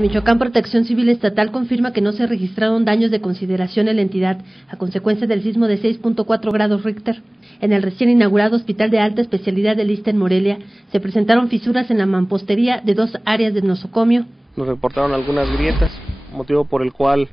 Michoacán, Protección Civil Estatal confirma que no se registraron daños de consideración en la entidad a consecuencia del sismo de 6.4 grados Richter. En el recién inaugurado Hospital de Alta Especialidad de Lista en Morelia se presentaron fisuras en la mampostería de dos áreas del nosocomio. Nos reportaron algunas grietas, motivo por el cual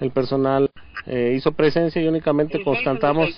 el personal eh, hizo presencia y únicamente constatamos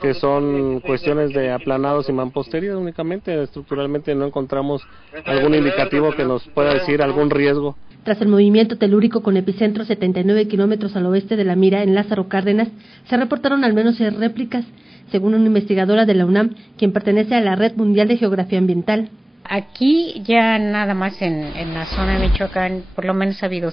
que son cuestiones de aplanados y mampostería únicamente, estructuralmente no encontramos algún indicativo que nos pueda decir algún riesgo. Tras el movimiento telúrico con epicentro 79 kilómetros al oeste de la Mira en Lázaro Cárdenas, se reportaron al menos seis réplicas, según una investigadora de la UNAM, quien pertenece a la Red Mundial de Geografía Ambiental. Aquí ya nada más en, en la zona de Michoacán, por lo menos ha habido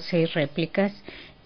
seis réplicas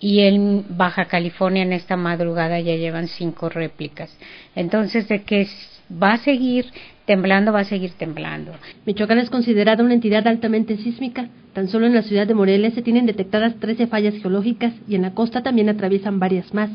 y en Baja California en esta madrugada ya llevan cinco réplicas. Entonces, de que va a seguir temblando, va a seguir temblando. Michoacán es considerada una entidad altamente sísmica. Tan solo en la ciudad de Morelia se tienen detectadas 13 fallas geológicas y en la costa también atraviesan varias más.